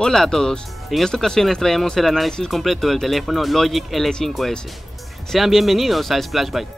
Hola a todos, en esta ocasión les traemos el análisis completo del teléfono Logic L5S. Sean bienvenidos a Splashbyte.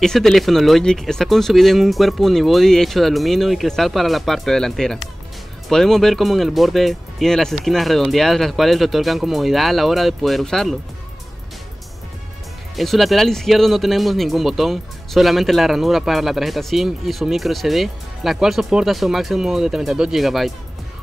Este teléfono Logic está concebido en un cuerpo unibody hecho de aluminio y cristal para la parte delantera. Podemos ver como en el borde tiene las esquinas redondeadas las cuales le otorgan comodidad a la hora de poder usarlo. En su lateral izquierdo no tenemos ningún botón, solamente la ranura para la tarjeta SIM y su micro SD, la cual soporta su máximo de 32 GB.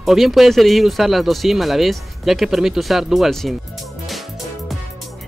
O bien puedes elegir usar las dos SIM a la vez, ya que permite usar Dual SIM.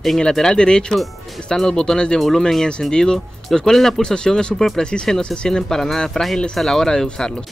En el lateral derecho están los botones de volumen y encendido, los cuales la pulsación es súper precisa y no se sienten para nada frágiles a la hora de usarlos.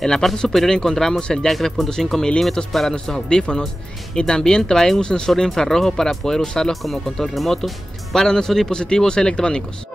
En la parte superior encontramos el jack 3.5 mm para nuestros audífonos y también trae un sensor infrarrojo para poder usarlos como control remoto para nuestros dispositivos electrónicos.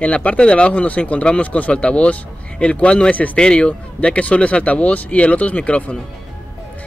En la parte de abajo nos encontramos con su altavoz, el cual no es estéreo, ya que solo es altavoz y el otro es micrófono.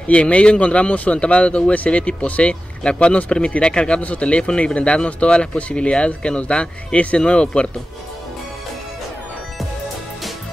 Y en medio encontramos su entrada de USB tipo C, la cual nos permitirá cargar nuestro teléfono y brindarnos todas las posibilidades que nos da este nuevo puerto.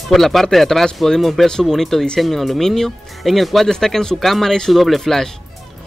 Por la parte de atrás podemos ver su bonito diseño en aluminio, en el cual destacan su cámara y su doble flash,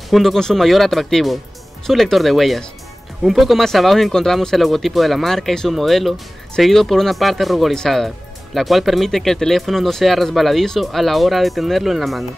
junto con su mayor atractivo, su lector de huellas. Un poco más abajo encontramos el logotipo de la marca y su modelo, seguido por una parte rugorizada, la cual permite que el teléfono no sea resbaladizo a la hora de tenerlo en la mano.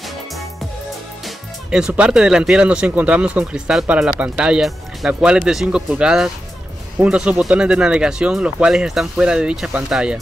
En su parte delantera nos encontramos con cristal para la pantalla, la cual es de 5 pulgadas, junto a sus botones de navegación, los cuales están fuera de dicha pantalla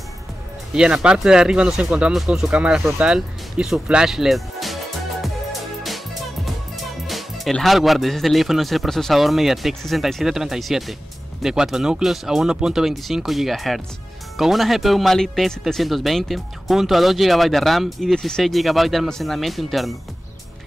y en la parte de arriba nos encontramos con su cámara frontal y su flash LED. El hardware de este teléfono es el procesador MediaTek 6737 de 4 núcleos a 1.25 GHz con una GPU Mali T720 junto a 2 GB de RAM y 16 GB de almacenamiento interno.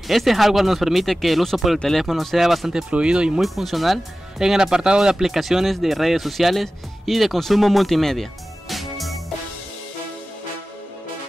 Este hardware nos permite que el uso por el teléfono sea bastante fluido y muy funcional en el apartado de aplicaciones de redes sociales y de consumo multimedia.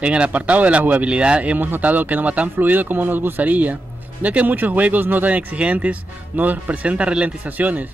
En el apartado de la jugabilidad hemos notado que no va tan fluido como nos gustaría, ya que muchos juegos no tan exigentes nos presentan ralentizaciones,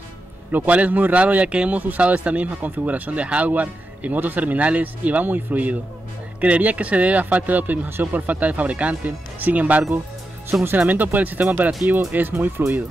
lo cual es muy raro ya que hemos usado esta misma configuración de hardware en otros terminales y va muy fluido. Creería que se debe a falta de optimización por falta de fabricante, sin embargo, su funcionamiento por el sistema operativo es muy fluido.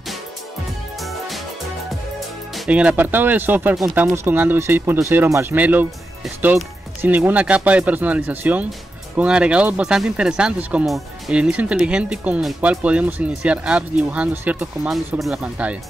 En el apartado del software contamos con Android 6.0 Marshmallow, stock, sin ninguna capa de personalización, con agregados bastante interesantes como el inicio inteligente con el cual podemos iniciar apps dibujando ciertos comandos sobre la pantalla.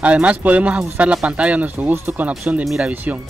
Además podemos ajustar la pantalla a nuestro gusto con la opción de mira visión.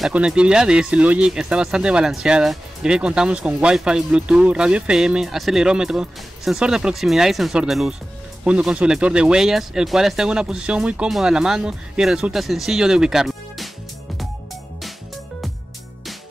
La conectividad de este Logic está bastante balanceada ya que contamos con Wi-Fi, Bluetooth, radio FM, acelerómetro, sensor de proximidad y sensor de luz junto con su lector de huellas, el cual está en una posición muy cómoda a la mano y resulta sencillo de ubicarlo.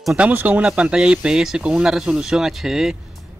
Contamos con una pantalla IPS con una resolución HD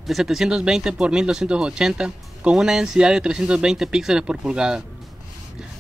de 720 x 1280 con una densidad de 320 píxeles por pulgada,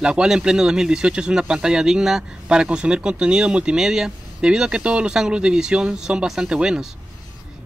la cual en pleno 2018 es una pantalla digna para consumir contenido multimedia debido a que todos los ángulos de visión son bastante buenos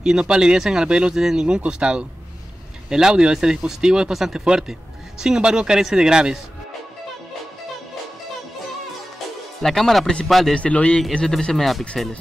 y no palidecen al verlos desde ningún costado. El audio de este dispositivo es bastante fuerte, sin embargo carece de graves. La cámara principal de este Logic es de 13 megapíxeles.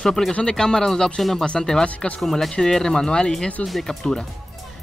Su aplicación de cámara nos da opciones bastante básicas como el HDR manual y gestos de captura.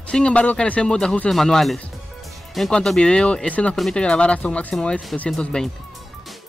Sin embargo carecemos de ajustes manuales. En cuanto al video, este nos permite grabar hasta un máximo de 720.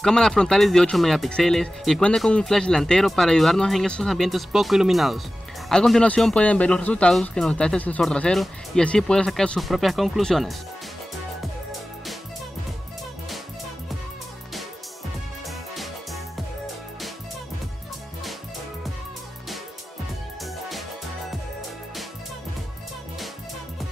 cámara frontal es de 8 megapíxeles y cuenta con un flash delantero para ayudarnos en esos ambientes poco iluminados. A continuación pueden ver los resultados que nos da este sensor trasero y así pueden sacar sus propias conclusiones.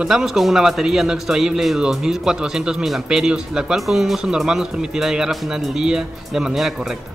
Contamos con una batería no extraíble de 2400 mAh, la cual con un uso normal nos permitirá llegar al final del día de manera correcta.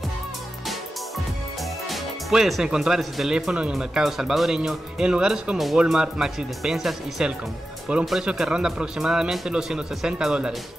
Puedes encontrar este teléfono en el mercado salvadoreño en lugares como Walmart, Maxi Despensas y Celcom, por un precio que ronda aproximadamente los 160 dólares.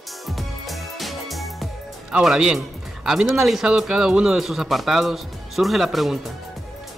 Ahora bien, habiendo analizado cada uno de sus apartados, surge la pregunta,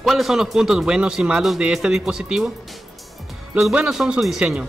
¿cuáles son los puntos buenos y malos de este dispositivo? Los buenos son su diseño,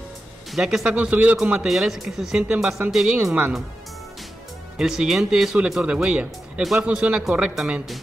ya que está construido con materiales que se sienten bastante bien en mano. El siguiente es su lector de huella, el cual funciona correctamente.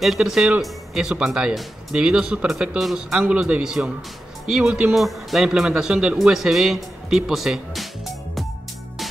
El tercero es su pantalla, debido a sus perfectos ángulos de visión. Y último, la implementación del USB tipo C.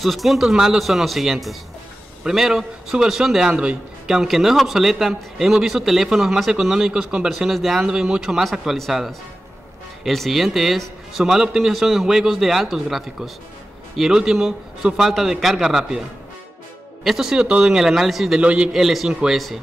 Sus puntos malos son los siguientes. Primero, su versión de Android, que aunque no es obsoleta, hemos visto teléfonos más económicos con versiones de Android mucho más actualizadas. El siguiente es su mala optimización en juegos de altos gráficos. Y el último, su falta de carga rápida. Esto ha sido todo en el análisis del Logic L5S.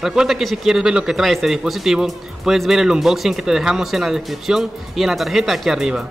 Recuerda que si quieres ver lo que trae este dispositivo, puedes ver el unboxing que te dejamos en la descripción y en la tarjeta aquí arriba.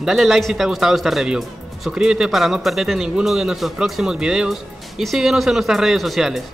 Dale like si te ha gustado esta review, suscríbete para no perderte ninguno de nuestros próximos videos y síguenos en nuestras redes sociales.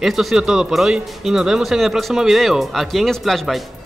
Esto ha sido todo por hoy y nos vemos en el próximo video aquí en Splashbite.